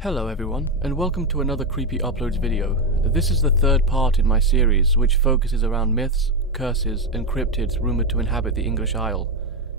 Hello everyone, and welcome to another Creepy Uploads video. This is the third part in my series, which focuses around myths, curses, and cryptids rumoured to inhabit the English Isle.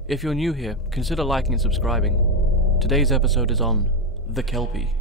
If you're new here, consider liking and subscribing. Today's episode is on the Kelpie.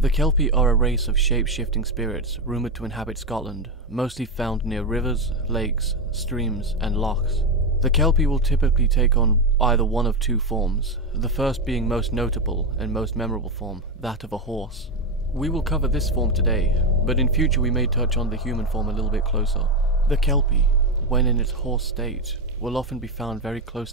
The Kelpie are a race of shape-shifting spirits rumoured to inhabit Scotland, mostly found near rivers, lakes, streams, and lochs. The Kelpie will typically take on either one of two forms, the first being most notable and most memorable form, that of a horse. We will cover this form today, but in future we may touch on the human form a little bit closer. The Kelpie, when in its horse state, will often be found very close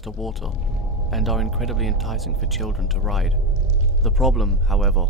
to water, and are incredibly enticing for children to ride. The problem, however,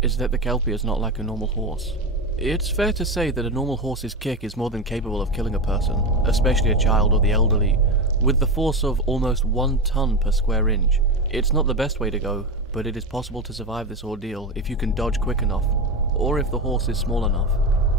is that the Kelpie is not like a normal horse. It's fair to say that a normal horse's kick is more than capable of killing a person, especially a child or the elderly, with the force of almost one ton per square inch. It's not the best way to go, but it is possible to survive this ordeal if you can dodge quick enough, or if the horse is small enough.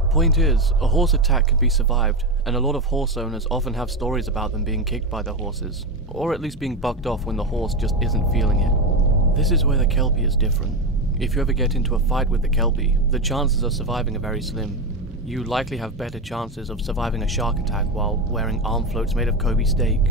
Point is, a horse attack can be survived, and a lot of horse owners often have stories about them being kicked by their horses, or at least being bucked off when the horse just isn't feeling it. This is where the Kelpie is different. If you ever get into a fight with the Kelpie, the chances of surviving are very slim. You likely have better chances of surviving a shark attack while wearing arm floats made of Kobe steak.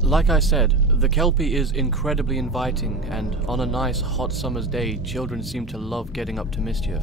Like I said, the Kelpie is incredibly inviting, and on a nice hot summer's day, children seem to love getting up to mischief.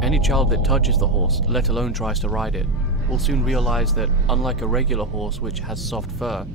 Any child that touches the horse, let alone tries to ride it, will soon realize that, unlike a regular horse which has soft fur,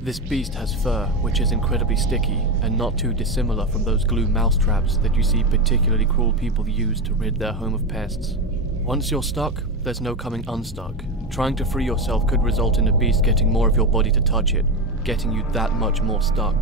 this beast has fur which is incredibly sticky and not too dissimilar from those glue mousetraps that you see particularly cruel people use to rid their home of pests. Once you're stuck, there's no coming unstuck. Trying to free yourself could result in a beast getting more of your body to touch it, getting you that much more stuck.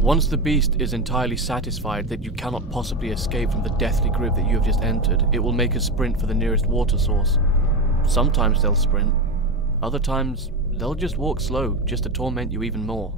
Once the beast is entirely satisfied that you cannot possibly escape from the deathly grip that you have just entered, it will make a sprint for the nearest water source. Sometimes they'll sprint, other times they'll just walk slow, just to torment you even more.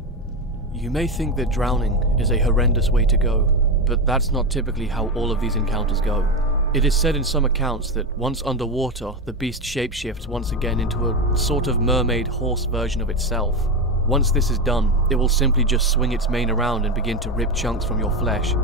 You may think that drowning is a horrendous way to go, but that's not typically how all of these encounters go. It is said in some accounts that once underwater, the beast shapeshifts once again into a sort of mermaid horse version of itself. Once this is done, it will simply just swing its mane around and begin to rip chunks from your flesh.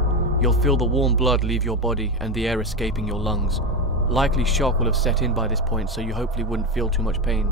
You'll feel the warm blood leave your body and the air escaping your lungs. Likely shock will have set in by this point, so you hopefully wouldn't feel too much pain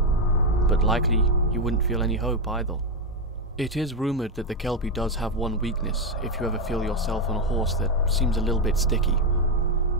but likely you wouldn't feel any hope either. It is rumoured that the Kelpie does have one weakness if you ever feel yourself on a horse that seems a little bit sticky.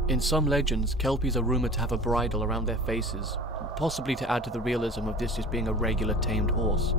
In some legends, Kelpies are rumoured to have a bridle around their faces, possibly to add to the realism of this just being a regular tamed horse.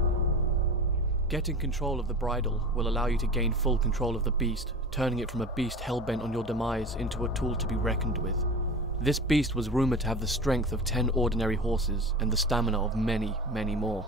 Getting control of the bridle will allow you to gain full control of the beast, turning it from a beast hell-bent on your demise into a tool to be reckoned with. This beast was rumoured to have the strength of 10 ordinary horses and the stamina of many, many more.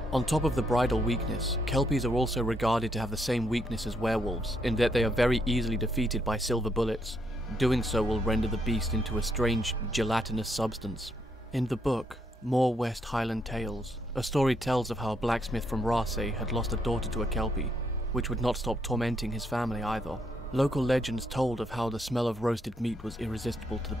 On top of the bridle weakness, Kelpies are also regarded to have the same weakness as werewolves, in that they are very easily defeated by silver bullets. Doing so will render the beast into a strange, gelatinous substance. In the book, More West Highland Tales, a story tells of how a blacksmith from Raasay had lost a daughter to a Kelpie, which would not stop tormenting his family either. Local legends told of how the smell of roasted meat was irresistible to the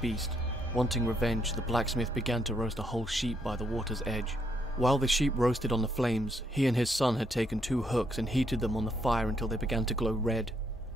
beast. Wanting revenge, the blacksmith began to roast a whole sheep by the water's edge. While the sheep roasted on the flames, he and his son had taken two hooks and heated them on the fire until they began to glow red.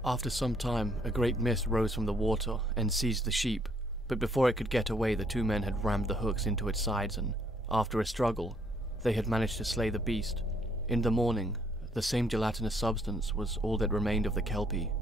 After some time, a great mist rose from the water and seized the sheep, but before it could get away, the two men had rammed the hooks into its sides and, after a struggle, they had managed to slay the beast. In the morning, the same gelatinous substance was all that remained of the Kelpie,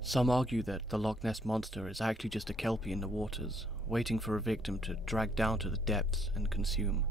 some argue that the Loch Ness Monster is actually just a kelpie in the waters, waiting for a victim to drag down to the depths and consume.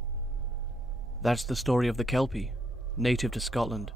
That's the story of the kelpie, native to Scotland,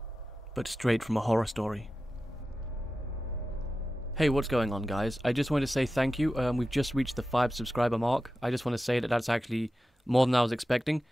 but straight from a horror story. Hey, what's going on, guys? I just wanted to say thank you. Um, we've just reached the 5 subscriber mark. I just want to say that that's actually more than I was expecting.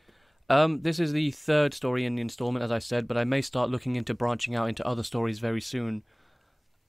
Um, this is the third story in the installment, as I said, but I may start looking into branching out into other stories very soon.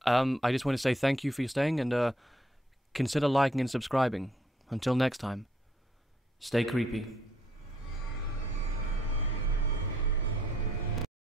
Um, I just want to say thank you for your staying and uh, consider liking and subscribing. Until next time, stay creepy.